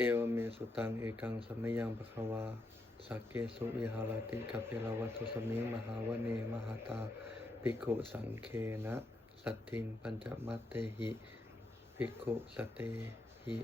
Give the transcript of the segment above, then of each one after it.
เอวเมสุตังเอกังสมยังปะคะวาสักเกสุวิหารติกัปเปลวัตุสมิงมหาวเนมหาตาภิกขุสังเคนะ สัตถิงปัญจมัตเตหิภิกขุสเตหิ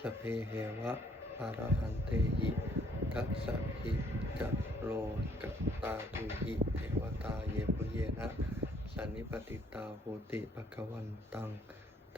สเพเหวะอารหันเตหิทัสสะหิจะโลกตาตุหิเทวตาเยปุเยนะ สันนิปติตาโหติภควันตัง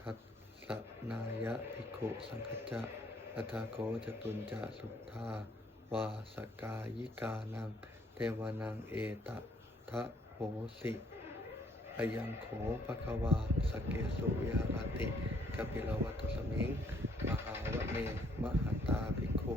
ทัสสะนายะภิกขุสังคจจะ อัฏฐโกจตุนจะสุทธาวาสกายิกานังเทวานังเอตทะโหสิอายังโขภควาสเกสุวิหารติกปิลวัตสมิงมหาวเนมหตาภิกขุ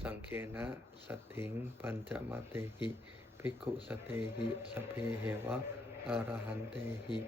สังเคนะสัตถิง ปัญจมาเตหิภิกขุสเตหิสเพเหวะอารหันเตหิ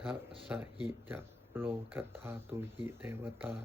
ทัสหิจะโลกัตถาตุหิเทวตา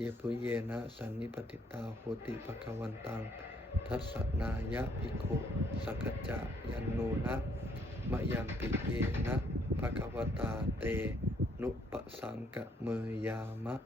เยปุเยนะสันนิปติตาโหติภควันตัง ทัสนายะภิกขุสักจะยันโนนะมะยังปิเยนะภควตาเต นุปสังกะเมยามะ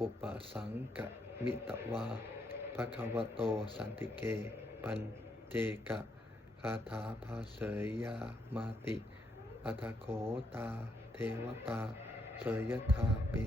อุปสังกะมิตวาภควโตสันติเก ปัญเจกะคาถาภาเสยยามาติอัทโขตา เทวตาเสยยธาปิ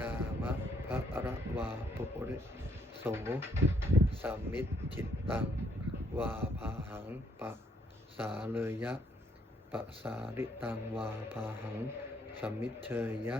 นามะพระระวาปุริโสสัมมิตจิตตัง วาพาหังปะสาเลยะปะสาริตังวาพาหังสัมมิเชยยะ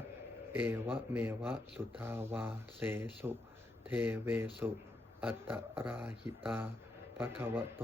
เอวะเมวะสุทาวาเสสุ เทเวสุ อัตตราหิตาภควโต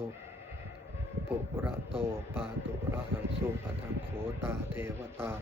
ปุระโตปาตุระหังสุปทังโขตาเทวตา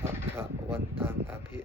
ภะคะวันตังอภิ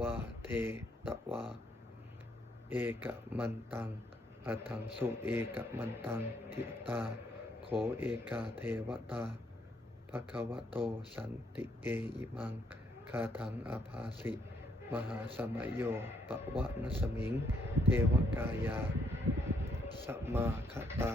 วาเทตวา เอกมันตังอัถังสุเอกมันตังทิตา โขเอกาเทวตาภควโตสันติเกอิมัง คาถังอาภาสิ มหาสมัยโยปะวะนสมิง เทวกายา สมาคตา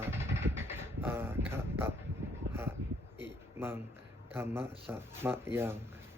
อาคตับหะอิมัง ธรรมะสมะยัง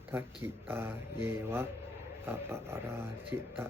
ทักิตาเยวะอปะราชิตะ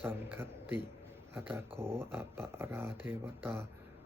สังคติอัตโขอปะราเทวตา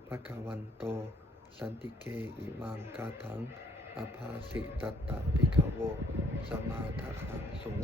ภควันโต สันติเกอิมังกาถังอภาสิตตตะพิขโว สมาทะหังสุง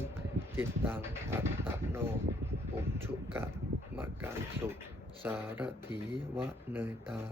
จิตตังอัตตโน อุมชุกะมะกันสุ สารถีวะเนยตา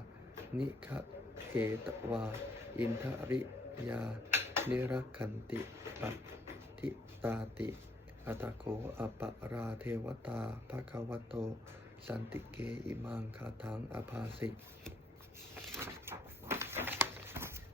นิคะเทตวา อินทริยา นิรักขันติปัตติตาติ อัตโขอปะราเทวตาภควโต สันติเกอิมังคาถังอภาสิ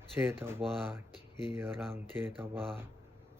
เชตวาคีรังเชตวา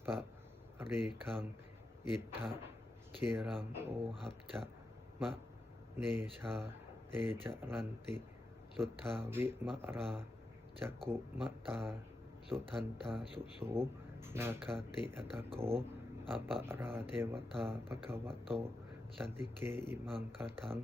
ปะรีคัง อิทธะคีรังโอหับจะมะ เนชา เตจรันติ สุทธาวิมราจักุมตา สุทันตาสุสู นาคาติอัตโขอปะราเทวตาภควโต สันติเกอิมังคาถัง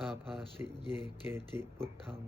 อาภาสิเยเกจิพุทธัง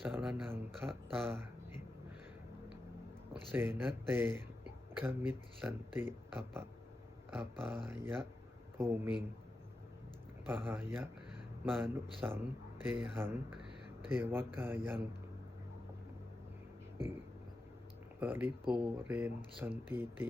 สารนังคตา เสนเตขมิตสันติอปะอปายะภูมิง ปหายะ มานุสัง เทหัง เทวกายัง ปริปูเรนสันติติ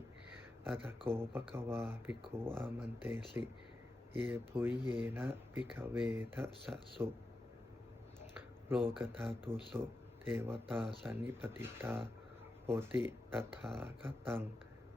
อัตโกภควาภิกขุอามันเตสิ เยพุยเยนะภิกเวทัสสะสุ โลกธาตุสุเทวตาสันนิปติตาโหติตถาคตัง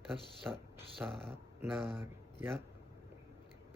ทัสสะสานายะ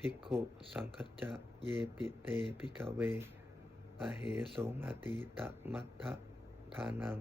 ภิกขุสังคจจะเยปิเตภิกเวอเหสงอตีตะมัทธทานัง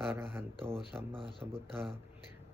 อรหันโตสัมมาสัมพุทธา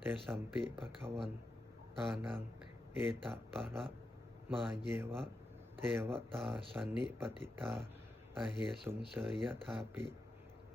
เตสัมปิภควันตานัง เอตะปะระมาเยวะ เทวตาสันนิปติตาอเหสุงเสยยะธาปิ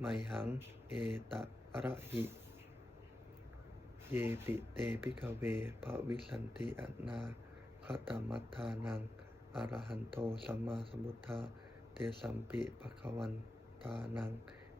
ไมหัง เอตะระหิ เยปิเตภิกเวภวิสันติอนา คตมัทธานังอรหันโตสัมมาสัมพุทธาเตสัมปิภควันตานัง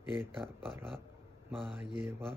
เอตะปะระมาเยวะ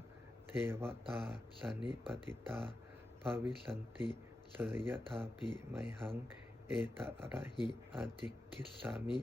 เทวตาสนิปติตาภาวิสันติเสยยะธาปิไมหัง เอตะระหิอาจิกิสามิ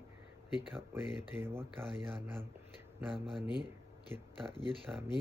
พิกเวเทวกายานัง นามานิกิตตยิสามิ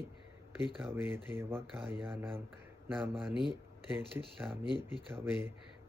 พิกเวเทวกายานัง นามานิเทสิสามิพิกเว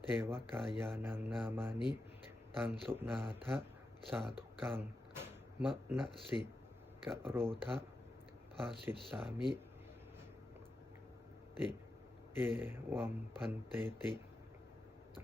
เทวกายานังนามานิ ตังสุนาทะสาธุกัง มะนะสิกะโรทะภาสิสสามิ ติ เอวัมพันเตติ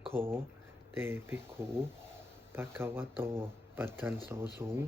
โข เตภิกขุภะควะโต ปัจจันโสสูง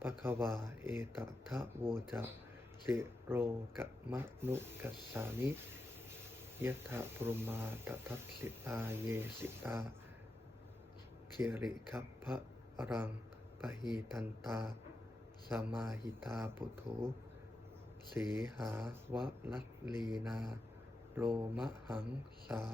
ภะควา เอตทะโวจะสิโรกะมะนุกัสสามิ ยัตถะปรุมาตทัสสิตาเยสิตาเคริคัพพะรังปะหีตันตาสมาหิตาปุถุสีหาวะลัตลีนา โลมะหังสา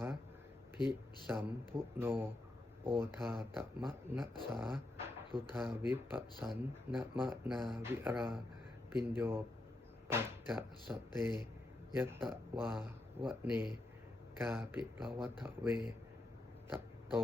พิสัมพุโน โอทาตมะนะสา สุทาวิปัสสันนะมะนาวิรา ปิญโยปัจจะสเตยตะวา วเน กาปิละวัฏเวตโต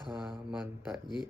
อามันตะยิ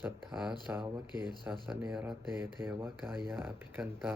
สัทธาสาวเกศาสเนระเตเทวกายาอภิกันตา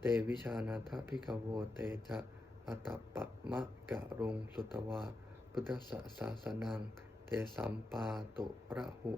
เตวิชานาทพิกโวเตจะอัตตปะมะกะรุงสุตวา พุทธสสาสนัง เตสัมปาตุระหุ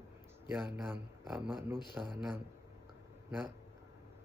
ยานัง อมนุสานังนะ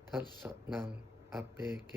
ทัสสนัง อเปเก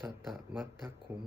สตะมัตตขุง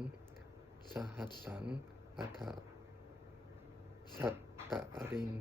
สหัสสังอัฏฐสัตตะริง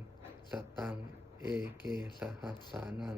สตัง เอเกสหัสสานัง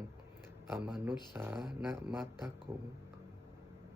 อมนุสสานะมัตตขุง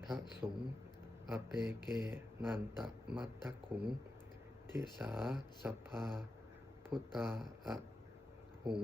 ทะสุง อเปเกนันตมัตตขุง ทิสาสภา พุตตาอะหุง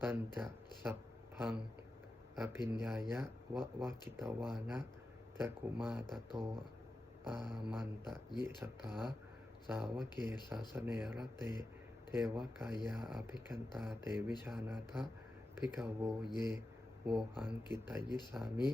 ตันจะสัพพัง อภิญญายะวะวะกิตวานะจักกุมาตโต อามันตะยิสตถา สาวเกสาสเนระเต เทวกายาอภิกันตาเตวิชานาทะพิกาโวเย โวหังกิตายิสามิ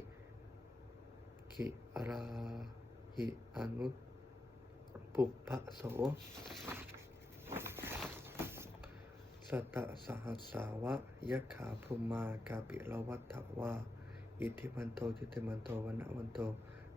กิราหิอนุปุพะโส สตะสหัสสาวะยักขาพรุมากาปิละวัฏฐวาอิทธิพันโตจิติมันโตวันนะวันโต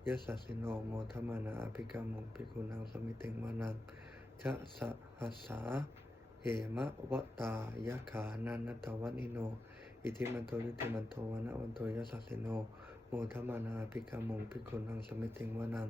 ยะสัสสิโนโมทมานาอภิกรรมุงภิกขุนังสมิติงวานังจะสหัสสาเหมะวะตายะขานันนตวันิโน อิทิมันโตจิติมันโตวนะวันโตยะสัสสิโนโมทมานาอภิกรรมุงภิกขุนังสมิติงวานัง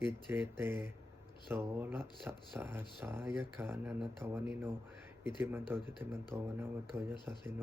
อิเจเตโสละสะสหัสสายะขานันนตวันิโนอิทิมันโตจิติมันโตวนาวันโตยัสสะสิโน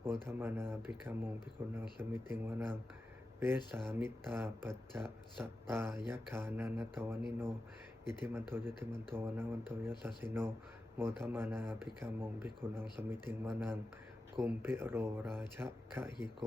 โอธรรมานาภิกขมงภิกขุนังสมิติงวนัง เวสามิตาปัจจะสตายะขานานัตวานิโน อิทิมันโตจิติมันโตวนาวันโตยัสสิโน โมธรรมานาภิกขมงภิกขุนังสมิติงวนัง กุมพิโรราชะคะหิโก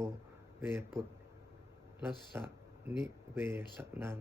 เวปุตลัสสะนิเวสนัง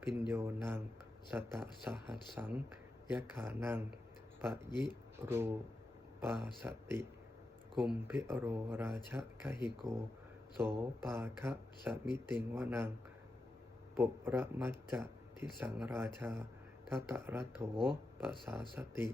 ปิญโยนัง สตะสหัสสังยะขานังปะยิโรปาสติ กุมพิโรราชะคหิโก โสปาคะสมิติงวนัง ปุระมัจจะทิสังราชาทัตระโถปสาสติ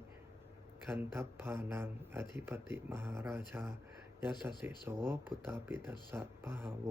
คันทัพพานัง อธิปติมหาราชา ยัสสิโสพุตตาปิตัสสะพหาโว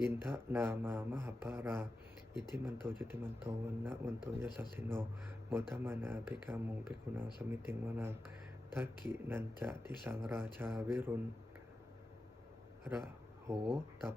อินทะนามามหปารา อิทิมันโตจุติมันโตวันนะวันโตยัสสิโนโมทมานาภิกามงภิกขุนังสมิติงวนังทักขินันจะทิสังราชาวิรุณระ ตัป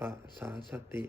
ปะสาสติ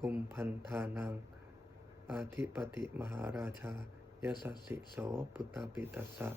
กุมพันธานัง อาธิปติมหาราชายสสสิโสปุตตาปิตัสสะ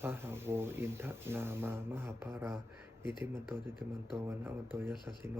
ปะหาโวอินทนามามหาภารา อิทิมันโตจิติมันโตวันนะวันโตยัสสิโน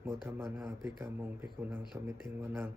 โมทมานาภิกามงภิกุนังสมิติงวนัง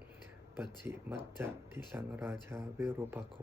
ปัจฉิมัจจะทิสังราชาวิรุปโข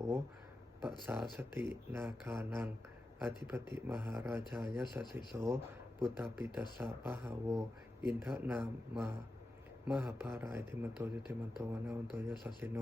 ปสาสตินาคานัง อธิปติมหาราชายสสสิโสปุตตาปิตัสสะปะหาโว อินทนามามหาภารายทิมันโตจิติมันโตวนาวันโตยัสสสิโน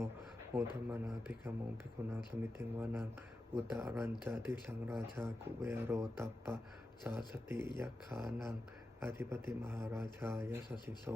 โมทมานาภิกามงภิกุนังสมิติงวานังอุตารัญจาทิสังราชากุเวโรตัปปะสาสติยักขานังอธิปติมหาราชายสสสิโส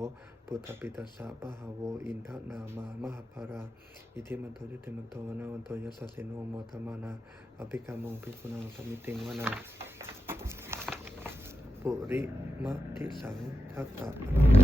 ปุตตปิตัสสะปะหาโว อินทนามามหาภารา อิทิมันโตจิติมันโตวนาวันโตยัสสิโนโมทมานาอภิกามงภิกุนังสมิติงวานัง ปุริมะทิสังทัตตะโข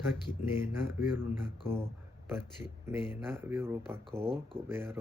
ทักกิเนนะวิรุณโกปัจิเมนะวิรูปโขกุเบโร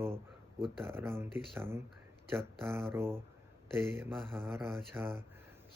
อุตรังทิสัง จัตตาโร เตมหาราชา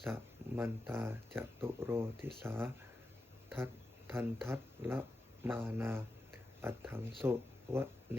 สัมมันตาจตุโรทิสา ทัตทันทัตละมานา อัถังสุวะเน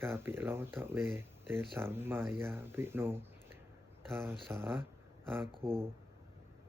กาปิลวัตเว เตสังมายาวิโน ทาสาอาคู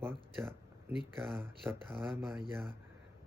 วัจจะนิกาสัทธามายา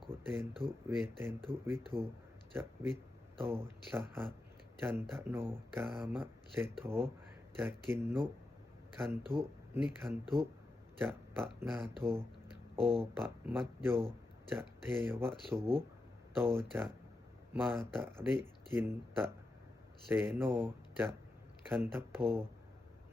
กุเตนทุเวเตนทุวิทูจะวิตโตสหจันทโนกามะเศโถจะกินนุ คันทุ นิคันทุจะปะนาโท โอปะมัตโย จะเทวสู โตจะมาตะริจินตะ เสโนจะคันทพโพ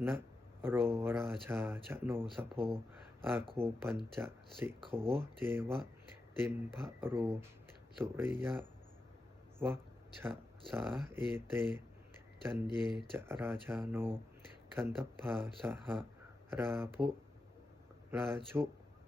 นะโรราชาชโนสโพ อาคูปัญจสิโขเจวะ ติมพะรูสุริยะวัชสาเอเต จันเยจราชาโน คันทพาสหราภุราชุ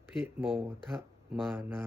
พิโมทะมานา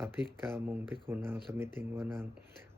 อภิกามงภิกุนางสมิติงวนัง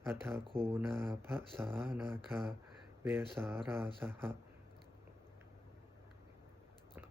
อัทาคูนาภะสานาคา เวสาราสห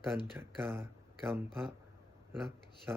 ตัญชกา กัมภะลักษ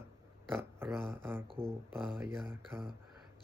ตะราอาคูปายาคา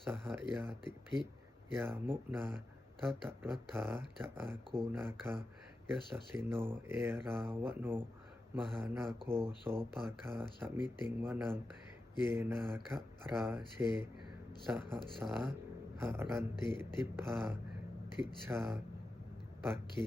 สหยาติพิยามุนาทัตรัฐาจะอาคูนาคายสสิโน เอราวโน มหานาโคโสปาคาสมิติงวนัง เยนาคราเช สหสาหารันติทิพา ทิชาปักิ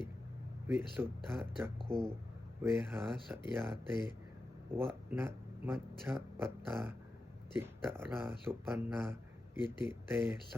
วิสุทธจักคู เวหาสยาเต วะนะมัชฌปตา จิตตราสุปันนา อิติเตส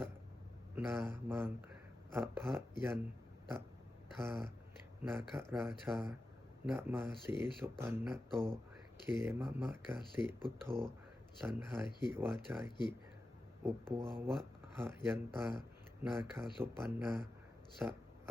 นามังอภยันตทา นาคราชานมาสีสุปันนโต เขมะมะกาสิพุทโธ สันหาหิวาจาหิ อุปววะหะยันตา นาคาสุปันนา ส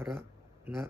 ระนะ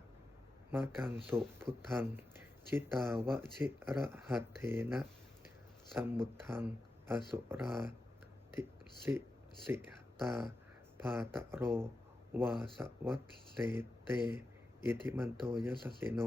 มะกังสุพุทธัง ชิตาวชิระหัตเถนะ สมุทัง อสุราทิสิสิตา พาตะโร วาสวัตเสเต อิทิมันโตยสสสิโน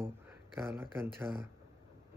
กาลกัญชา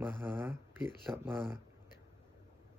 มหาพิสมา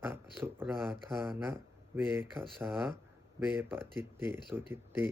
อสุราธานะเวคสา เวปจิตติ สุจิตติ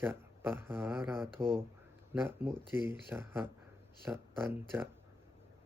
จะปหาราโทนะมุจีสห สตันจะ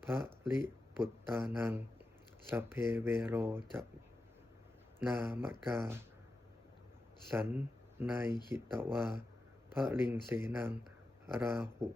พระลิปุตตานังสเพเวโรจะนามกา สันในหิตวา พระลิงเสนัง ราหุ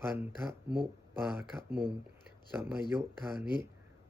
พันธมุปาคะมุง สมโยธานิ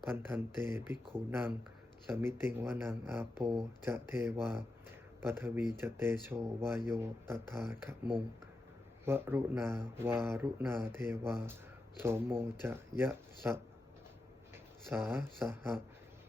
พันธันเตภิกขุนัง สมิติงวนังอาโปจะเทวาปัทวีจะเตโชวายโยตถาคมุง วรุณาวารุณาเทวา โสโมจะยะสะสาสหะ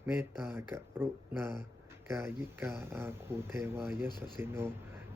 เมตตากรุณา กายิกาอาคูเทวายสสิโน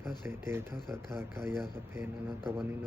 ทัสเสเตทัสสะทากายาสเพนนันตวันิโน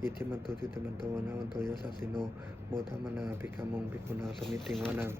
อิทิมันโตทิตมันโตวนาวันโตยสสิโน โมทมนาภิกขมงภิกุนาสมิติงวนัง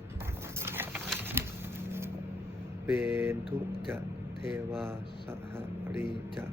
เปนทุจะเทวาสหรีจะ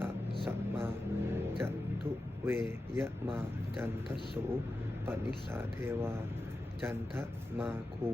อะสะมา ทุเวยะมาจันทสูปนิสาเทวา จันทมาคู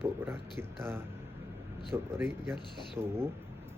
ปุรคิตา สุริยสู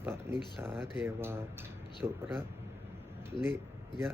ปนิสาเทวา สุรลิยะ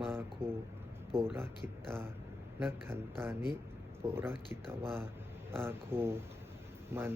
มาคูปุรคิตานักขันตานิปุรคิตวา อาคูมัน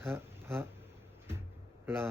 ทะพะลา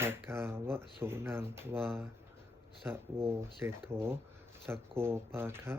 อากาวะสูนังวา สะโวเศโถสกโกปาคะ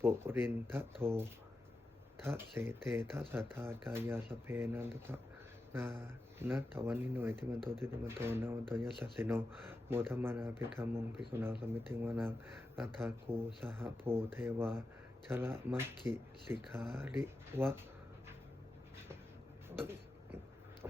ปุรินทะโททะเสเตทะสัทธากายาสเพนันทะนานัตตวันนิโนยที่มันโตที่มันโตนาวันโตยัสสะสิโนโมทัมมานาภิกขมงภิกขุนาสมิติงวานังอัฏฐาคูสหโพเทวาชละมัคคิสิขาริวะ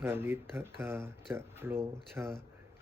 หาลิทกาจะโลชา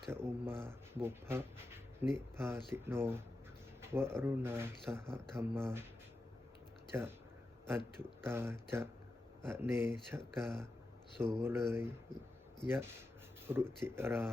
จะอุมาบุพะ นิพาสิโน วรุณาสหธรรมา จะอัจจุตาจะอเนชกา โสเลยยะรุจิรา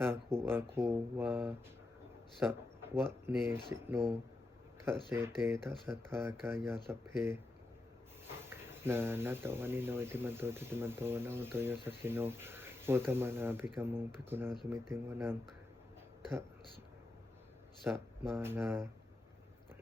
อาคูอาคูวาสวะเนสิโนทะเสเตทะสัทธากายาสเพ นานาตวานิโนอิติมันโตติติมันโตนาวันโตโยสัสสิโน โมทมานาภิกขโมภิกขุนาสมิติงวนังทะสมานา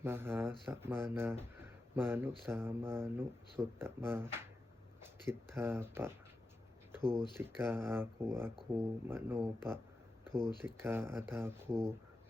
มหาสมานา มานุสามานุสุตตมาคิทธาปะทูสิกาอาคูอาคูมโนปะทูสิกาอาทาคู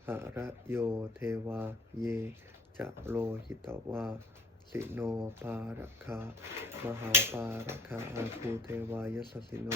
อะระโยเทวาเยจะโลหิตวาสิโนปาระคามหาปาระคาอาคูเทวายสสิโน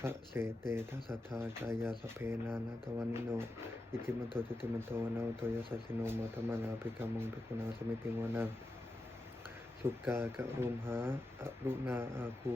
ทะเสเตทัสสทธากายาสเพนานาตวันิโน อิติมันโตจุติมันโตวนาโตยสสสิโนโมตมนาภิกขมังภิกุนาสมิติงวนังสุกากะรุมหาอรุณาอาคู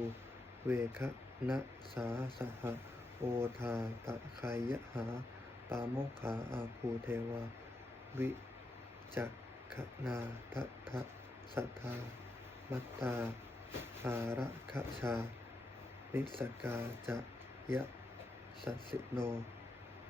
เวคะนะสาสหะโอทาตะไคยหา ปาโมขาอาคูเทวา วิจักขนาทัทะสัทธามัตตาอาระคชา นิสกาจะยะสัสสิโน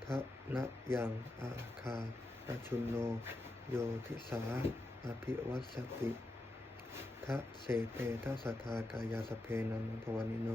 ทะนะยังอาคาปชุนโน โยทิสาอภิวัสสติทะเสเตทัสสทธากายาสเพนันทวานิโน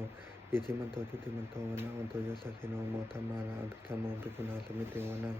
อิทิมันโตจุติมันโตวนาวันโตโยสัสสิโนโมทัมมานาอภิกรรมงภิกุนาสมิติวนัง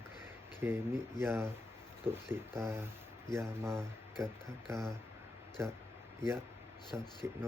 เคมิยาตุสิตา ยามากัตถกาจะยะสัสิโน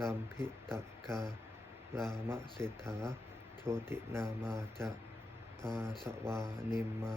ลัมพิตกา ลามะเศรษฐา โชตินามาจะอาสวานิมมา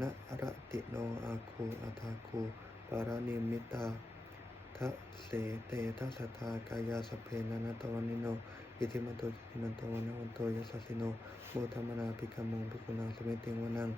นะระติโนอาคูอาทาคูปารานิมิตาทะเสเตทัสทากายาสเพนนาตวันิโน อิทิมันโตจิติมันโตวันวันโตยสสสิโนโมทัมมนาภิกขโมงภิกขุนาสมิติงวนัง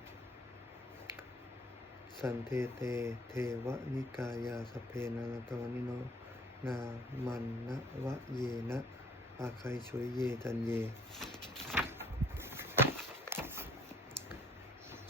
สันเทเตเทวนิกายาสเพนนาตวันนิโน นามันนะวะเยนะ อาใครช่วยเยจันเย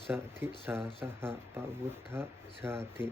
สทิสาสหปวุฒชาติ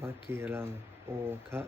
มะกีรัง โอคะ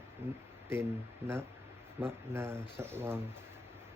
ตินนะมะนาสวัง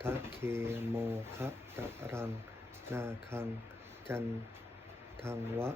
ทะเคโมคะตะรัง นาคัง จันทังวะ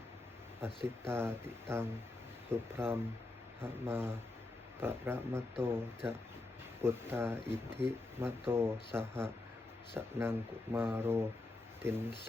อสิตาติตัง สุพรัมหมา ประมะโตจะ ปุตตาอิทธิมโตสหสนังกุมาโร ตินโส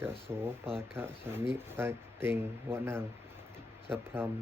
จะโสปาคะสามิตาติงวะนังสะพรัม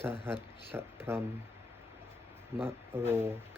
สหัสสะพรัมมะโร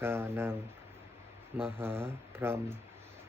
กานัง มหาพรม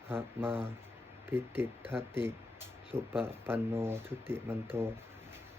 หะมา พิติทติ สุปปันโนชุติมันโต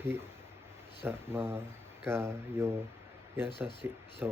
พิสมากาโยยสสิโส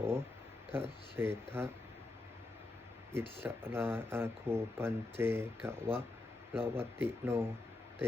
ทะเศทะอิสราอาคูปัญเจกะวะลาวติโน เต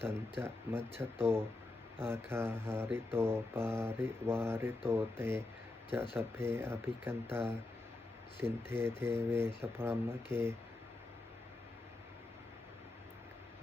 สัญจะมัชโต อาคาหาริโต ปาริวาริโตเต จะสพเพอภิกันตา สินเทเทเวสพรมะเก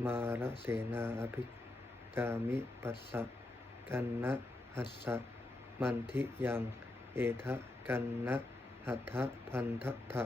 มาระเสนาอภิกามิปัสสะกันนะหัสสะมันทิยัง เอทะกันนะหัตถะพันทะทะ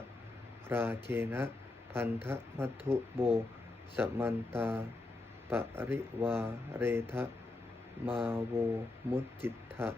ราเคนะพันธมัทุโบสมันตา ปริวาเรทะมาโวมุจจิตถะ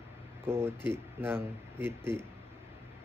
โกจินังอิติ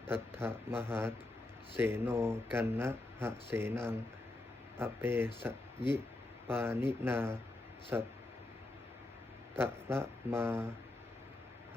ตัทธะมหาเสโนกันนะหะเสนัง อเปสยิปานินา สัตตะละมา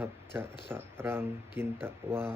หับจะสรังกินตะวา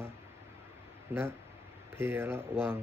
นะเพระวัง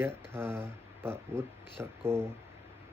ยะธาปะวุตสโก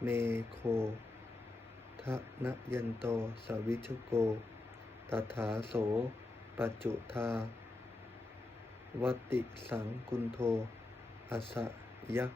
เมโคทะนะยันโตสวิชโก ตถาโส ปัจจุธาวติสังกุนโทอสะยัก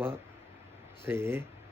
วะเส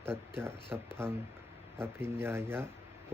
ตัจจะสัพพัง อภิญญายะ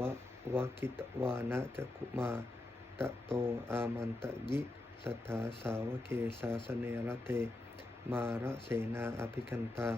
วะวะกิตวานะจักุมา ตะโตอามันตะยิสัทธาสาวเกสาสเนระเต มาระเสนาอภิกันตา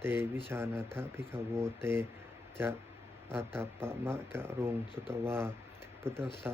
เตวิชานาทพิกโวเต จะอัตตปะมะกะรุงสุตวา พุทธส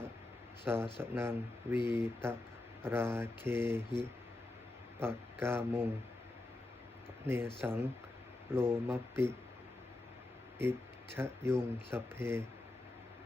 สาสนังวีตะราเคหิปักกามุง เนสังโลมปิ อิชยุงสเพ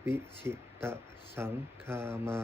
วิชิตะสังคามา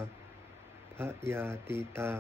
พะยาตีตา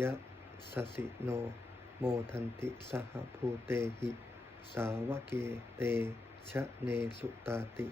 ยะสสิโน โมทันติสหภูเตหิ สาวเกเตชะเนสุตาติ